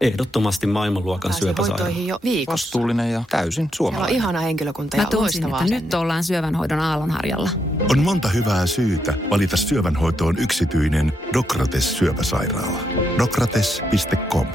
Ehdottomasti maailmanluokan syöpäsairaala. hoitoihin jo viikossa. Vastuullinen ja täysin Siellä on suomalainen. ihana henkilökunta ja Mä loistavaa että nyt ollaan syövänhoidon aallonharjalla. On monta hyvää syytä valita syövänhoitoon yksityinen Dokrates syöpäsairaala. Dokrates.com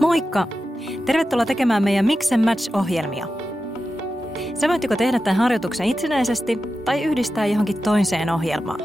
Moikka! Tervetuloa tekemään meidän Mix and Match-ohjelmia. Sä voit joko tehdä tämän harjoituksen itsenäisesti tai yhdistää johonkin toiseen ohjelmaan.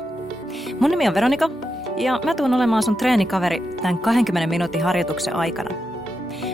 Mun nimi on Veronika ja mä tuun olemaan sun treenikaveri tämän 20 minuutin harjoituksen aikana.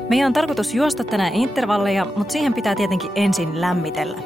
Meidän on tarkoitus juosta tänään intervalleja, mutta siihen pitää tietenkin ensin lämmitellä.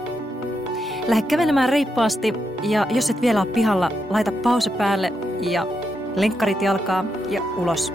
Lähde kävelemään reippaasti ja jos et vielä ole pihalla, laita pause päälle ja lenkkarit jalkaa ja ulos.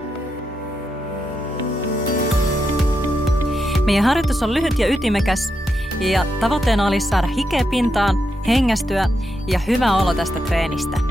Meidän harjoitus on lyhyt ja ytimekäs ja tavoitteena olisi saada hikeä pintaan, hengästyä ja hyvä olo tästä treenistä.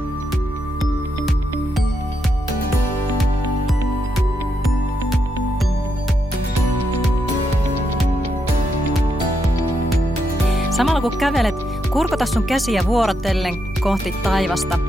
Samalla kun kävelet, kurkota sun käsiä vuorotellen kohti taivasta.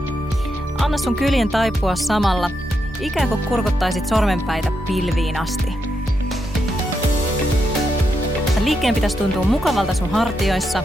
Anna sun kyljen taipua samalla, ikään kuin kurkottaisit sormenpäitä pilviin asti. Liikkeen pitäisi tuntua mukavalta sun hartioissa.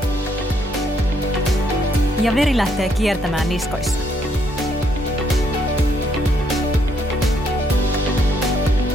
Ja veri lähtee kiertämään niskoissa.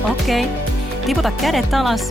Okei, tiputa kädet alas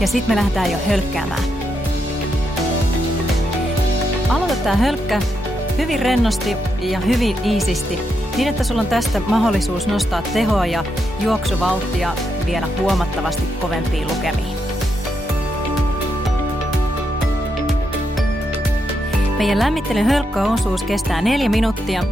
ja sitten me lähdetään jo hölkkäämään. Aloita tää hölkkä hyvin rennosti ja hyvin iisisti, niin että sulla on tästä mahdollisuus nostaa tehoa ja juoksuvauhtia vielä huomattavasti kovempiin lukemiin. Meidän lämmittelyn hölkkäosuus kestää neljä minuuttia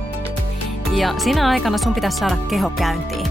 ja siinä aikana sun pitäisi saada keho käyntiin.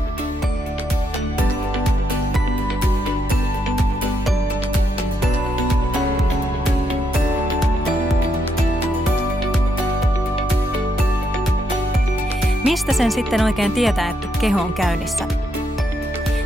Mistä sen sitten oikein tietää, että keho on käynnissä?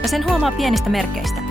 Ja sen huomaa pienistä merkeistä.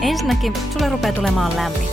Ensinnäkin sulle rupeaa tulemaan lämmin.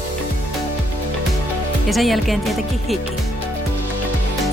Ja sen jälkeen tietenkin hiki.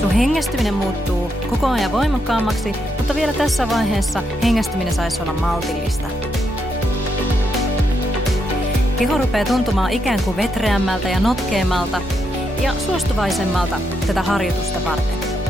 Sun hengästyminen muuttuu koko ajan voimakkaammaksi, mutta vielä tässä vaiheessa hengästyminen saisi olla maltillista. Keho rupeaa tuntumaan ikään kuin vetreämmältä ja notkeammalta ja suostuvaisemmalta tätä harjoitusta varten.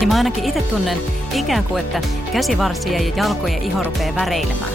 Ja mä ainakin itse tunnen ikään kuin, että käsivarsien ja jalkojen iho rupeaa väreilemään.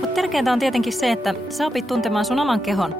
Mutta tärkeintä on tietenkin se, että sä opit tuntemaan sun oman kehon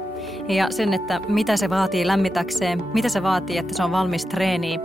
ja sen, että mitä se vaatii lämmitäkseen, mitä se vaatii, että se on valmis treeniin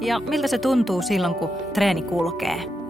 ja miltä se tuntuu silloin, kun treeni kulkee.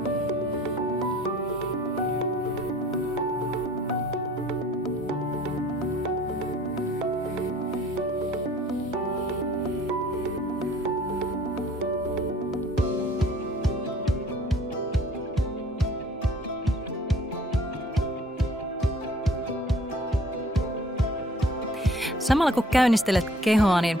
Samalla kun käynnistelet kehoa, niin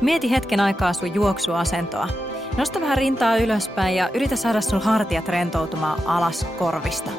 mieti hetken aikaa sun juoksuasentoa. Nosta vähän rintaa ylöspäin ja yritä saada sun hartiat rentoutumaan alas korvista.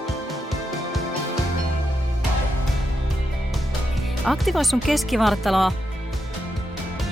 Aktivoi sun keskivartaloa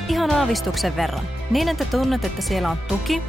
ihan aavistuksen verran, niin että tunnet, että siellä on tuki.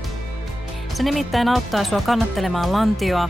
Se nimittäin auttaa sua kannattelemaan lantioa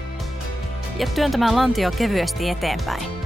ja työntämään lantio kevyesti eteenpäin.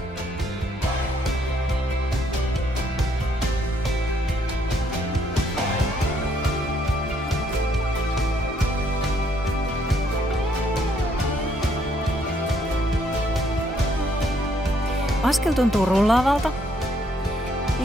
Askel tuntuu rullaavalta.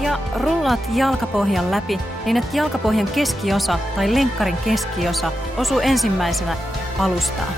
Ja rullaat jalkapohjan läpi niin, että jalkapohjan keskiosa tai lenkkarin keskiosa osuu ensimmäisenä alustaan.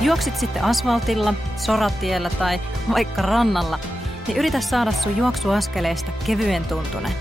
Juoksit sitten asfaltilla, soratiellä tai vaikka rannalla, niin yritä saada sun juoksuaskeleesta kevyen tuntunen.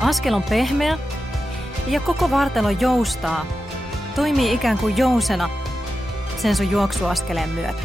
Askel on pehmeä ja koko vartalo joustaa. Toimii ikään kuin jousena sen sun juoksuaskeleen myötä.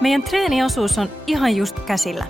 Meidän treeniosuus on ihan just käsillä.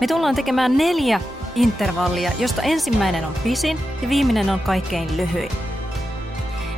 Me tullaan tekemään neljä intervallia, josta ensimmäinen on pisin ja viimeinen on kaikkein lyhyin.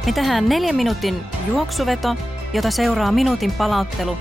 Me tehdään neljä minuutin juoksuveto, jota seuraa minuutin palauttelu.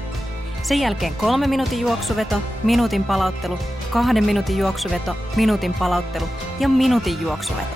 Sen jälkeen kolme minuutin juoksuveto, minuutin palauttelu, kahden minuutin juoksuveto, minuutin palauttelu ja minuutin juoksuveto.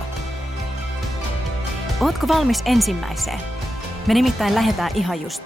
Ootko valmis ensimmäiseen? Me nimittäin lähdetään ihan just.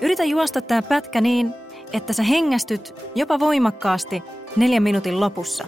Yritä juosta tämä pätkä niin, että sä hengästyt jopa voimakkaasti neljän minuutin lopussa.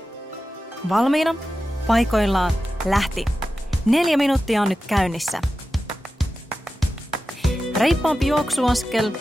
Valmiina? Paikoillaan lähti. Neljä minuuttia on nyt käynnissä. Reippaampi juoksuaskel.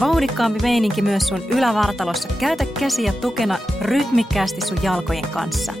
Vauhdikkaampi meininki myös sun ylävartalossa. Käytä käsiä tukena rytmikkäästi sun jalkojen kanssa.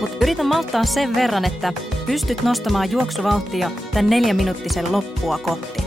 Mutta yritä malttaa sen verran, että pystyt nostamaan juoksuvauhtia tämän neljäminuuttisen loppua kohti.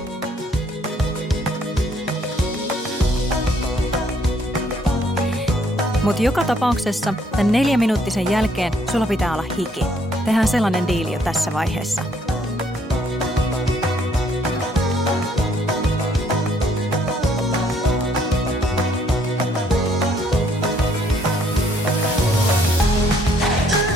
Mutta joka tapauksessa tämän neljäminuuttisen jälkeen sulla pitää olla hiki. Tehdään sellainen diili jo tässä vaiheessa.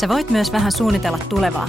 Sä voit myös vähän suunnitella tulevaa.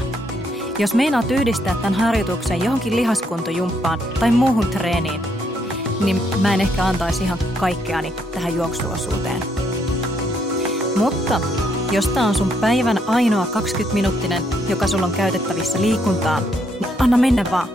Jos meinaat yhdistää tämän harjoituksen johonkin lihaskuntojumppaan tai muuhun treeniin, niin mä en ehkä antaisi ihan kaikkeani tähän juoksuosuuteen. Mutta jos tämä on sun päivän ainoa 20-minuuttinen, joka sulla on käytettävissä liikuntaan, niin anna mennä vaan.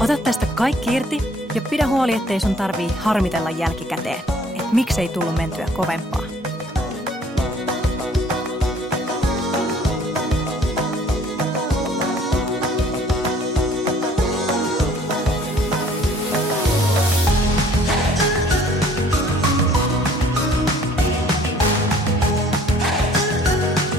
Ota tästä kaikki irti ja pidä huoli, ettei sun tarvii harmitella jälkikäteen, että miksei tullut mentyä kovempaa.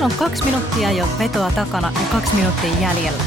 Meillä on kaksi minuuttia jo vetoa takana ja kaksi minuuttia jäljellä.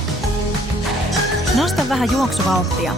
Nosta vähän juoksuvauhtia.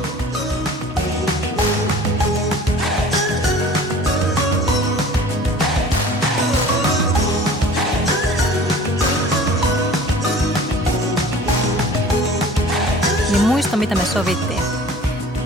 Ja muista, mitä me sovittiin.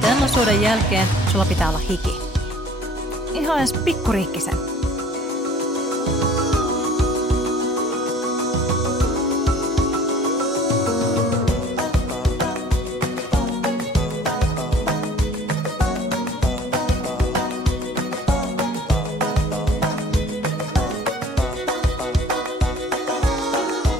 Tämän osuuden jälkeen sulla pitää olla hiki. Ihan edes pikkuriikkisen.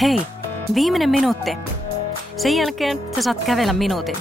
Hei, viimeinen minuutti. Sen jälkeen sä saat kävellä minuutin.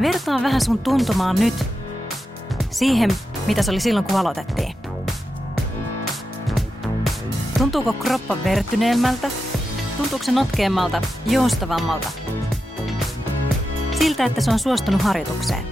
Vertaa vähän sun tuntumaan nyt siihen, mitä se oli silloin, kun aloitettiin. Tuntuuko kroppa vertyneemmältä? Tuntuuko se notkeammalta, joustavammalta? Siltä, että se on suostunut harjoitukseen.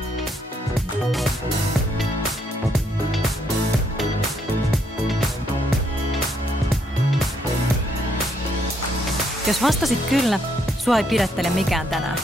Jos vastasit kyllä, sua ei pidättele mikään tänään.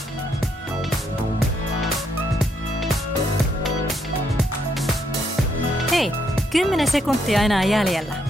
Hei, 10 sekuntia enää jäljellä.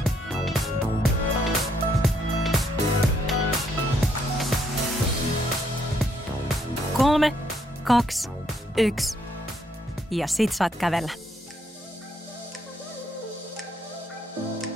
Kaksi, yksi. Ja sit saat kävellä.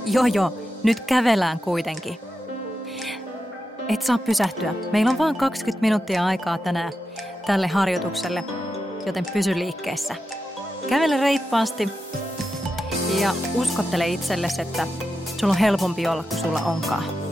Joo joo, nyt kävelään kuitenkin. Et saa pysähtyä. Meillä on vain 20 minuuttia aikaa tänään tälle harjoitukselle, joten pysy liikkeessä. Kävele reippaasti ja uskottele itsellesi, että sulla on helpompi olla kuin sulla onkaan.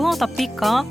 Tuolta pikaa,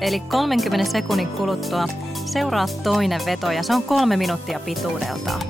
eli 30 sekunnin kuluttua, seuraa toinen veto ja se on kolme minuuttia pituudeltaan.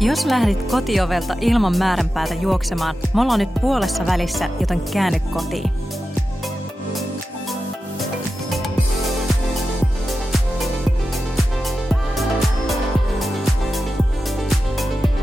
Jos lähdit kotiovelta ilman määränpäätä juoksemaan, me ollaan nyt puolessa välissä, joten käänny kotiin.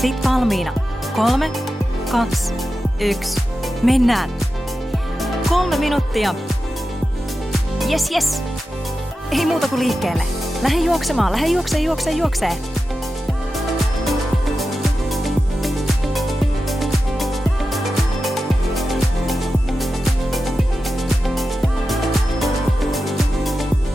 Sit valmiina. Kolme, kaksi, yksi. Mennään. Kolme minuuttia. Yes, yes. Ei muuta kuin liikkeelle. Lähde juoksemaan, lähde juoksee, juoksee, juoksee.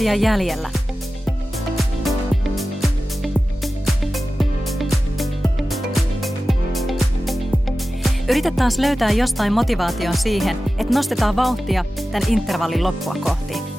Minuuttia jäljellä. Yritä taas löytää jostain motivaation siihen, että nostetaan vauhtia tämän intervallin loppua kohti.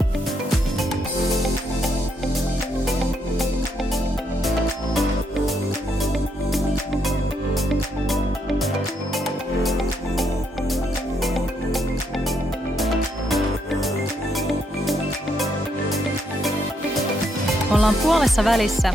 Puolessa välissä,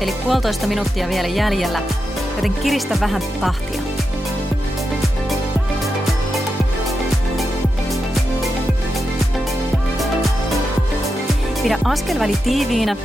eli puolitoista minuuttia vielä jäljellä, joten kiristä vähän tahtia. Pidä askelväli tiiviinä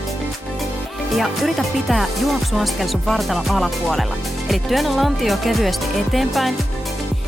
ja yritä pitää juoksuaskel sun vartalon alapuolella. Eli työnnä lantio kevyesti eteenpäin,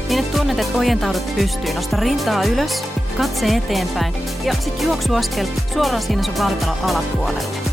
niin että tunnet, että ojentaudut pystyyn. Nosta rintaa ylös, katse eteenpäin ja sitten juoksuaskel suoraan siinä sun vartalon alapuolella.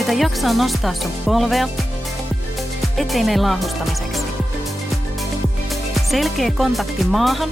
Yritä jaksaa nostaa sun polvea, ettei mene laahustamiseksi. Selkeä kontakti maahan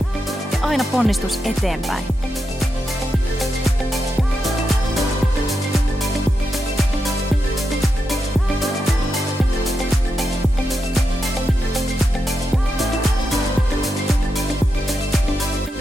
ja aina ponnistus eteenpäin.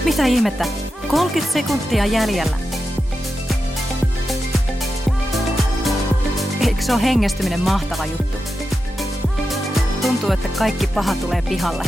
Mitä ihmettä? 30 sekuntia jäljellä. Eikö se ole hengestyminen mahtava juttu? Tuntuu, että kaikki paha tulee pihalle.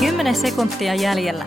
Kymmenen sekuntia jäljellä.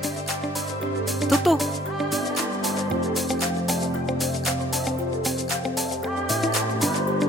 Tutu.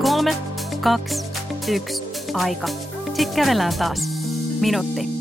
Kolme, kaksi, yksi, aika. Sitten kävellään taas. Minuutti.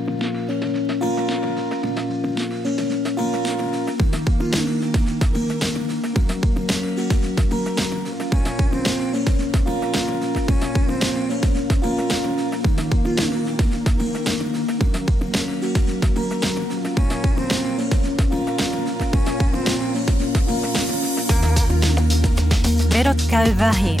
Vähin.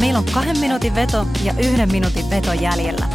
Meillä on kahden minuutin veto ja yhden minuutin veto jäljellä.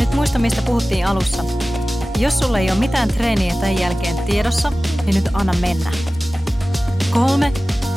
Nyt muista, mistä puhuttiin alussa. Jos sulla ei ole mitään treeniä tämän jälkeen tiedossa, niin nyt anna mennä. Kolme,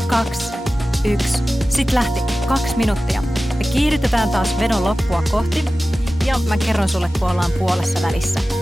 kaksi, yksi. Sitten lähti kaksi minuuttia. Me kiihdytetään taas vedon loppua kohti ja mä kerron sulle, kun ollaan puolessa välissä.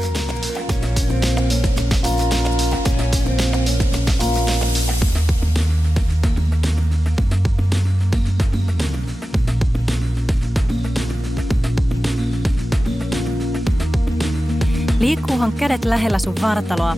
Liikkuuhan kädet lähellä sun vartaloa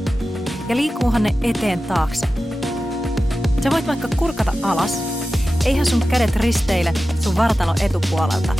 ja liikkuuhan ne eteen taakse. Sä voit vaikka kurkata alas, eihän sun kädet risteile sun vartalon etupuolelta.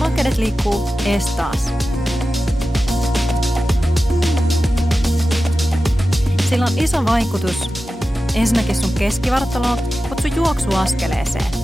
Vaan kädet liikkuu ees taas. Sillä on iso vaikutus ensinnäkin sun keskivartaloon, mutta sun juoksuaskeleeseen.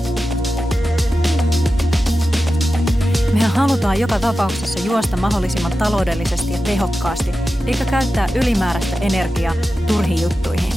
Mehän halutaan joka tapauksessa juosta mahdollisimman taloudellisesti ja tehokkaasti, eikä käyttää ylimääräistä energiaa turhiin juttuihin.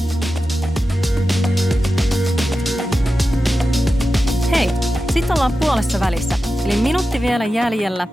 Hei, sitten ollaan puolessa välissä, eli minuutti vielä jäljellä.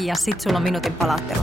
Ja sit sulla on minuutin palattelu.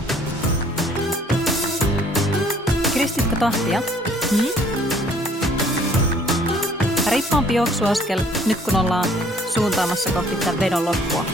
Kiristitkö tahtia? Hmm? Riippaampi juoksuaskel nyt kun ollaan suuntaamassa kohti tämän vedon loppua.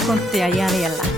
sekuntia jäljellä.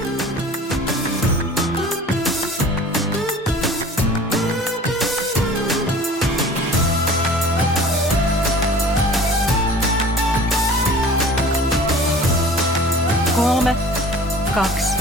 Kaksi,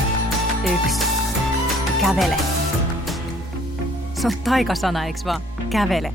yksi. Kävele. Se on taikasana, eikö vaan? Kävele.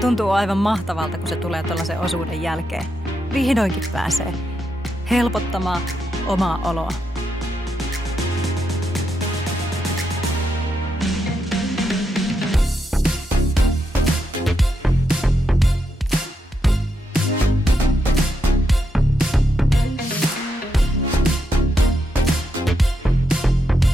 Tuntuu aivan mahtavalta, kun se tulee tuollaisen osuuden jälkeen. Vihdoinkin pääsee helpottamaan omaa oloa.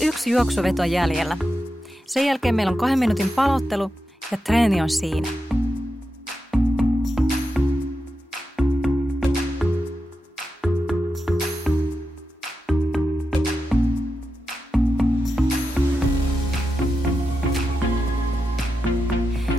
Yksi juoksuveto jäljellä. Sen jälkeen meillä on kahden minuutin palottelu ja treeni on siinä.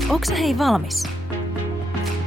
Onko hei valmis?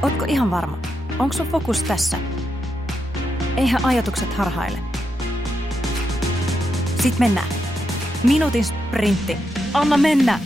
Ootko ihan varma? Onko sun fokus tässä? Eihän ajatukset harhaile. Sitten mennään. Minuutin sprintti. Anna mennä!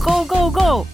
Go, go, go!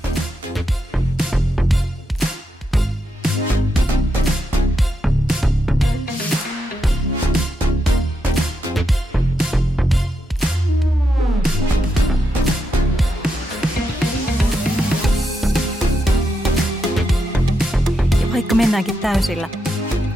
Mennäänkin täysillä,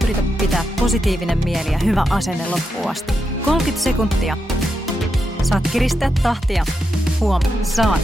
yritä pitää positiivinen mieli ja hyvä asenne loppuun asti. 30 sekuntia. Saat kiristää tahtia. Huom, saat.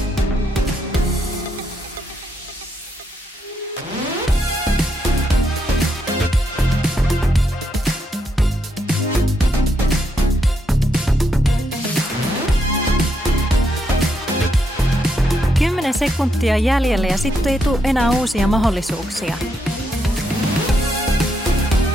Kymmenen sekuntia jäljellä ja sitten ei tule enää uusia mahdollisuuksia.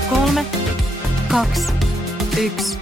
Kolme, kaksi, yksi.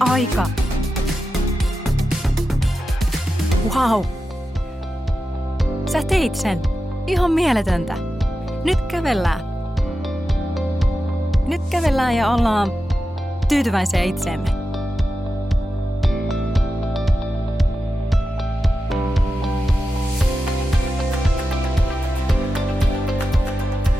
Aika. Wow. Sä teit sen. Ihan mieletöntä. Nyt kävellään. Nyt kävellään ja ollaan tyytyväisiä itseemme.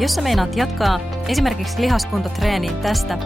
Jos sä meinaat jatkaa esimerkiksi lihaskuntotreeniin tästä,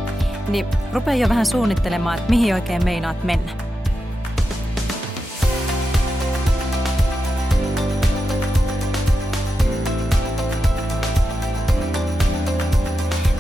niin rupea jo vähän suunnittelemaan, että mihin oikein meinaat mennä.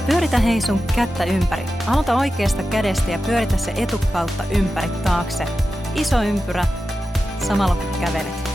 Pyöritä hei sun kättä ympäri. Aloita oikeasta kädestä ja pyöritä se etukautta ympäri taakse. Iso ympyrä, samalla kun kävelet.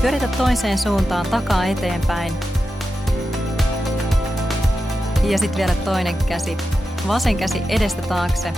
Pyöritä toiseen suuntaan takaa eteenpäin. Ja sitten vielä toinen käsi. Vasen käsi edestä taakse.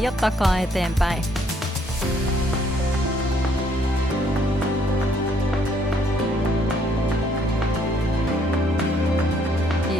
Ja takaa eteenpäin.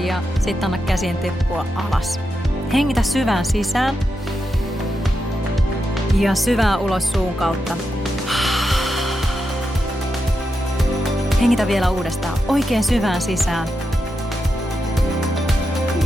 Ja Sitten anna käsien tippua alas. Hengitä syvään sisään. Ja syvää ulos suun kautta. Hengitä vielä uudestaan oikein syvään sisään.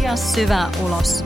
Ja syvää ulos.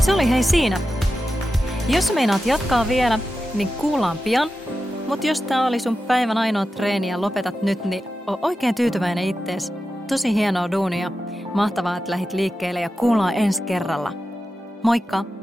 Se oli hei siinä. Jos meinaat jatkaa vielä, niin kuullaan pian. Mutta jos tää oli sun päivän ainoa treeni ja lopetat nyt, niin oo oikein tyytyväinen ittees. Tosi hienoa duunia. Mahtavaa, että lähit liikkeelle ja kuullaan ensi kerralla. Moikka!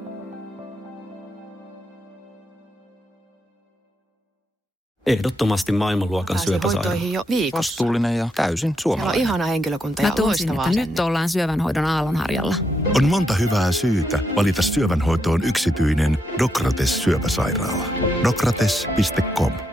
Ehdottomasti maailmanluokan syöpäsairaala. hoitoihin jo viikossa. Vastuullinen ja täysin Siellä on suomalainen. ihana henkilökunta ja Mä loistava että asenne. nyt ollaan syövänhoidon aallonharjalla. On monta hyvää syytä valita syövänhoitoon yksityinen Dokrates syöpäsairaala. Dokrates.com